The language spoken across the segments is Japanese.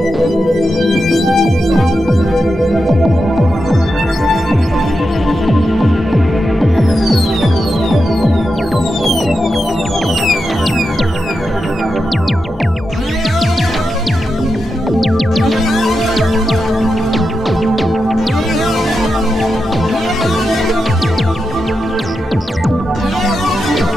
Thank you.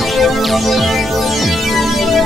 哦。